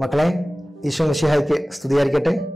മക്കളെ ഈശോ മിഷിഹായിക്ക് സ്തുതിയായിരിക്കട്ടെ.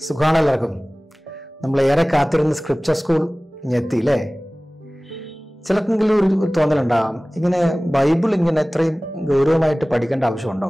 സുഖമാണ് എല്ലാവർക്കും. ഏറെ കാത്തിരുന്ന സ്ക്രിപ്ചർ സ്കൂൾ ഇനി എത്തി അല്ലേ? ചിലർക്കെങ്കിലും ഒരു തോന്നലുണ്ടാകാം ഇങ്ങനെ ബൈബിൾ ഇങ്ങനെ എത്രയും ഗൗരവമായിട്ട് പഠിക്കേണ്ട ആവശ്യമുണ്ടോ?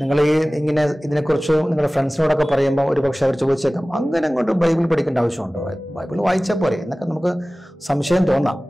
നിങ്ങൾ ഈ ഇങ്ങനെ ഇതിനെക്കുറിച്ച് നിങ്ങളുടെ ഫ്രണ്ട്സിനോടൊക്കെ പറയുമ്പോൾ ഒരു പക്ഷേ അവർ ചോദിച്ചേക്കാം അങ്ങനെ അങ്ങോട്ട് ബൈബിൾ പഠിക്കേണ്ട ആവശ്യമുണ്ടോ? ബൈബിൾ വായിച്ചാൽ പോരെ എന്നൊക്കെ നമുക്ക് സംശയം തോന്നാം.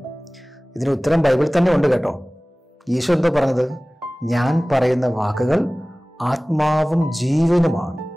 ഇതിന് ഉത്തരം ബൈബിൾ തന്നെ ഉണ്ട് കേട്ടോ. ഈശോ എന്താ പറഞ്ഞത്? ഞാൻ പറയുന്ന വാക്കുകൾ ആത്മാവും ജീവനുമാണ്.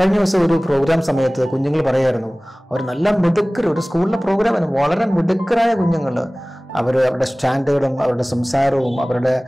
കഴിഞ്ഞ ദിവസം ഒരു പ്രോഗ്രാം സമയത്ത് കുഞ്ഞുങ്ങൾ പറയായിരുന്നു അവർ നല്ല മിടുക്കർ ഒരു സ്കൂളിലെ പ്രോഗ്രാമാണ് വളരെ മിടുക്കരായ കുഞ്ഞുങ്ങൾ അവർ അവരുടെ സ്റ്റാൻഡേർഡും അവരുടെ സംസാരവും അവരുടെ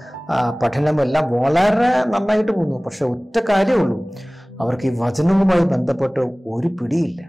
പഠനവും എല്ലാം വളരെ നന്നായിട്ട് പോകുന്നു. പക്ഷെ ഒറ്റ കാര്യമുള്ളൂ അവർക്ക് ഈ വചനവുമായി ബന്ധപ്പെട്ട് ഒരു പിടിയില്ല.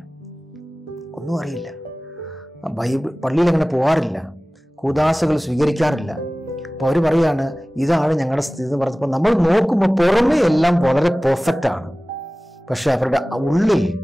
ഒന്നും അറിയില്ല. ബൈബിൾ പള്ളിയിൽ അങ്ങനെ പോകാറില്ല കൂതാശകൾ സ്വീകരിക്കാറില്ല. അപ്പോൾ അവർ പറയാണ് ഇതാണ് ഞങ്ങളുടെ സ്ഥിതി എന്ന് പറഞ്ഞപ്പോൾ നമ്മൾ നോക്കുമ്പോൾ പുറമേ എല്ലാം വളരെ പെർഫെക്റ്റ് ആണ്. പക്ഷേ അവരുടെ ഉള്ളിൽ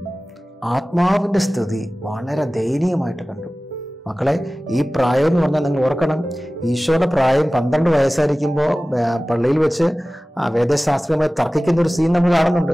ആത്മാവിന്റെ സ്ഥിതി വളരെ ദയനീയമായിട്ട് കണ്ടു. മക്കളെ ഈ പ്രായം എന്ന് പറഞ്ഞാൽ നിങ്ങൾ ഓർക്കണം ഈശോയുടെ പ്രായം പന്ത്രണ്ട് വയസ്സായിരിക്കുമ്പോൾ പള്ളിയിൽ വെച്ച് വേദശാസ്ത്രീയമായി തർക്കിക്കുന്ന ഒരു സീൻ നമ്മൾ കാണുന്നുണ്ട്.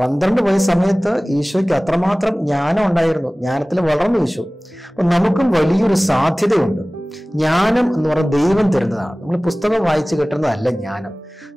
പന്ത്രണ്ട് വയസ്സ് സമയത്ത് ഈശോയ്ക്ക് അത്രമാത്രം ജ്ഞാനം ഉണ്ടായിരുന്നു. ജ്ഞാനത്തിൽ വളർന്നു ഈശോ. അപ്പം നമുക്കും വലിയൊരു സാധ്യതയുണ്ട്. ജ്ഞാനം എന്ന് പറയുന്നത് ദൈവം തരുന്നതാണ്. നമ്മൾ പുസ്തകം വായിച്ച് കിട്ടുന്നതല്ല ജ്ഞാനം.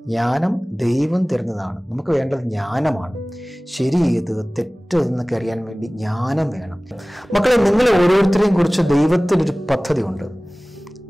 ജ്ഞാനം ദൈവം തരുന്നതാണ്. നമുക്ക് വേണ്ടത് ജ്ഞാനമാണ്. ശരി ഏത് തെറ്റ് എന്നൊക്കെ അറിയാൻ വേണ്ടി ജ്ഞാനം വേണം. മക്കളെ നിങ്ങൾ ഓരോരുത്തരെയും കുറിച്ച് ദൈവത്തിനൊരു പദ്ധതിയുണ്ട്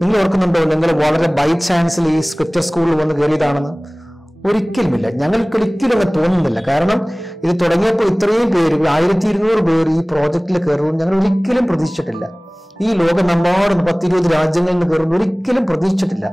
നിങ്ങൾ ഓർക്കുന്നുണ്ടോ നിങ്ങൾ വളരെ ബൈ ചാൻസിൽ ഈ സ്ക്രിപ്റ്റർ സ്കൂളിൽ വന്ന് കയറിയതാണെന്ന്? ഒരിക്കലുമില്ല. ഞങ്ങൾക്ക് ഒരിക്കലും അങ്ങനെ തോന്നുന്നില്ല. കാരണം ഇത് തുടങ്ങിയപ്പോൾ ഇത്രയും പേര് ആയിരത്തി ഇരുന്നൂറ് പേര് ഈ പ്രോജക്റ്റിൽ കയറുമെന്ന് ഞങ്ങൾ ഒരിക്കലും പ്രതീക്ഷിച്ചിട്ടില്ല. ഈ ലോകം ലോകമെമ്പാടും പത്തിരുപത് രാജ്യങ്ങളിൽ നിന്ന് കയറുന്ന ഒരിക്കലും പ്രതീക്ഷിച്ചിട്ടില്ല.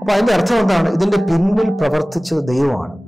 അപ്പൊ അതിന്റെ അർത്ഥം എന്താണ്? ഇതിന്റെ പിന്നിൽ പ്രവർത്തിച്ചത് ദൈവമാണ്.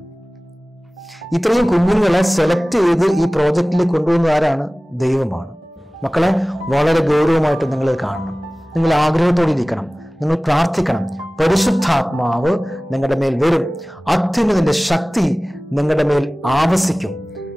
ഇത്രയും കുഞ്ഞുങ്ങളെ സെലക്ട് ചെയ്ത് ഈ പ്രോജക്റ്റിൽ കൊണ്ടുവന്നത് ആരാണ്? ദൈവമാണ്. മക്കളെ വളരെ ഗൗരവമായിട്ട് നിങ്ങൾ കാണണം. നിങ്ങൾ ആഗ്രഹത്തോടെ ഇരിക്കണം. നിങ്ങൾ പ്രാർത്ഥിക്കണം. പരിശുദ്ധാത്മാവ് നിങ്ങളുടെ മേൽ വരും. അത്യുന്നതിന്റെ ശക്തി നിങ്ങളുടെ മേൽ ആവസിക്കും.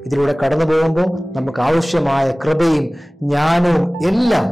ഇതിലൂടെ കടന്നു പോകുമ്പോൾ നമുക്ക് ആവശ്യമായ കൃപയും ജ്ഞാനവും എല്ലാം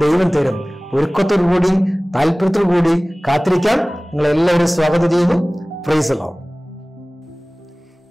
ദൈവം തരും. ഒരുക്കത്തോടു കൂടി താല്പര്യത്തോടു കൂടി കാത്തിരിക്കാൻ നിങ്ങൾ എല്ലാവരും സ്വാഗതം ചെയ്യുന്നു. പ്രൈസ്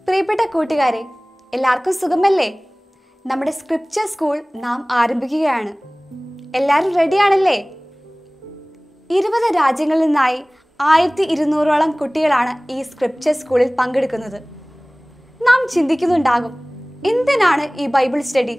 പ്രിയപ്പെട്ട കൂട്ടുകാരെ എല്ലാവർക്കും സുഖമല്ലേ? നമ്മുടെ സ്ക്രിപ്ചർ സ്കൂൾ നാം ആരംഭിക്കുകയാണ്. എല്ലാവരും റെഡിയാണല്ലേ ഇരുപത് രാജ്യങ്ങളിൽ നിന്നായി ആയിരത്തി ഇരുന്നൂറോളം കുട്ടികളാണ് ഈ സ്ക്രിപ്ചർ സ്കൂളിൽ പങ്കെടുക്കുന്നത്. നാം ചിന്തിക്കുന്നുണ്ടാകും എന്തിനാണ് ഈ ബൈബിൾ സ്റ്റഡി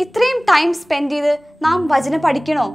ഇത്രയും ടൈം സ്പെൻഡ് ചെയ്ത് നാം വചനം പഠിക്കണോ?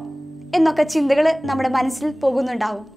എന്നൊക്കെ ചിന്തകൾ നമ്മുടെ മനസ്സിൽ പോകുന്നുണ്ടാവും.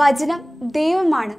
വചനം ദൈവമാണ്.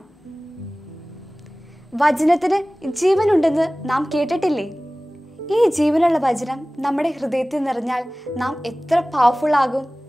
വചനത്തിന് ജീവനുണ്ടെന്ന് നാം കേട്ടിട്ടില്ലേ? ഈ ജീവനുള്ള വചനം നമ്മുടെ ഹൃദയത്തിൽ നിറഞ്ഞാൽ നാം എത്ര പവർഫുൾ ആകും.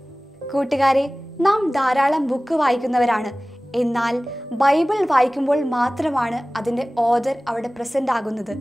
കൂട്ടുകാരെ നാം ധാരാളം ബുക്ക് വായിക്കുന്നവരാണ്. എന്നാൽ ബൈബിൾ വായിക്കുമ്പോൾ മാത്രമാണ് അതിന്റെ ഓദർ അവിടെ പ്രസന്റ് ആകുന്നത്.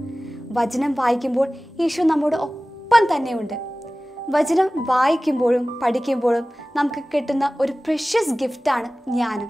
വചനം വായിക്കുമ്പോൾ ഈശോ നമ്മുടെ ഒപ്പം തന്നെയുണ്ട്. വചനം വായിക്കുമ്പോഴും പഠിക്കുമ്പോഴും നമുക്ക് കിട്ടുന്ന ഒരു പ്രഷ്യസ് ഗിഫ്റ്റാണ് ജ്ഞാനം.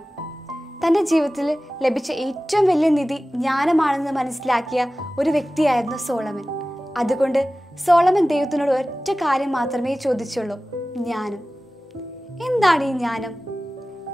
തന്റെ ജീവിതത്തിൽ ലഭിച്ച ഏറ്റവും വലിയ നിധി ജ്ഞാനമാണെന്ന് മനസ്സിലാക്കിയ ഒരു വ്യക്തിയായിരുന്നു സോളമൻ. അതുകൊണ്ട് സോളമൻ ദൈവത്തിനോട് ഒറ്റ കാര്യം മാത്രമേ ചോദിച്ചുള്ളൂ ജ്ഞാനം. എന്താണ് ഈ ജ്ഞാനം?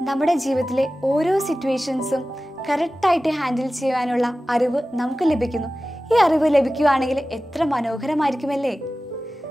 നമ്മുടെ ജീവിതത്തിലെ ഓരോ സിറ്റുവേഷൻസും കറക്റ്റായിട്ട് ഹാൻഡിൽ ചെയ്യാനുള്ള അറിവ് നമുക്ക് ലഭിക്കുന്നു. ഈ അറിവ് ലഭിക്കുകയാണെങ്കിൽ എത്ര മനോഹരമായിരിക്കുമല്ലേ?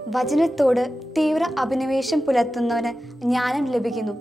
വചനത്തോട് തീവ്ര അഭിനിവേശം പുലർത്തുന്നവന് ജ്ഞാനം ലഭിക്കുന്നു.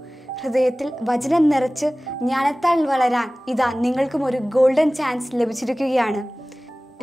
ഹൃദയത്തിൽ വചനം നിറച്ച് ജ്ഞാനത്താൽ വളരാൻ ഇതാ നിങ്ങൾക്കും ഒരു ഗോൾഡൻ ചാൻസ് ലഭിച്ചിരിക്കുകയാണ്.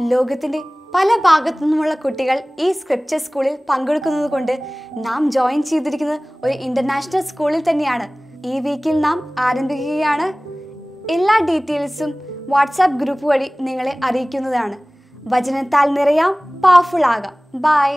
ലോകത്തിന്റെ പല ഭാഗത്തു നിന്നുമുള്ള കുട്ടികൾ ഈ സ്ക്രിപ്ചർ സ്കൂളിൽ പങ്കെടുക്കുന്നത് കൊണ്ട് നാം ജോയിൻ ചെയ്തിരിക്കുന്നത് ഒരു ഇന്റർനാഷണൽ സ്കൂളിൽ തന്നെയാണ്. ഈ വീക്കിൽ നാം ആരംഭിക്കുകയാണ്. എല്ലാ ഡീറ്റെയിൽസും വാട്സാപ്പ് ഗ്രൂപ്പ് വഴി നിങ്ങളെ അറിയിക്കുന്നതാണ്. വചനത്താൽ നിറയാം പവർഫുൾ ആകാം. ബൈ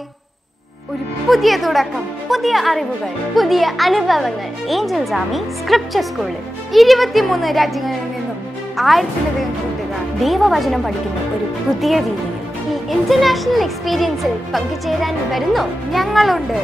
ഒരു പുതിയ തുടക്കം പുതിയ അറിവുകൾ പുതിയ അനുഭവങ്ങൾ. ഏഞ്ചൽ ജാമി സ്ക്രിപ്ചർ സ്കൂളിൽ ഇരുപത്തിമൂന്ന് രാജ്യങ്ങളിൽ നിന്നും ആയിരത്തിലധികം കൂട്ടുകാർ ദൈവവചനം പഠിക്കുന്ന ഒരു പുതിയ രീതിയിൽ. ഈ ഇന്റർനാഷണൽ എക്സ്പീരിയൻസിൽ പങ്കുചേരാൻ വരുന്നോ. ഞങ്ങളുണ്ട്.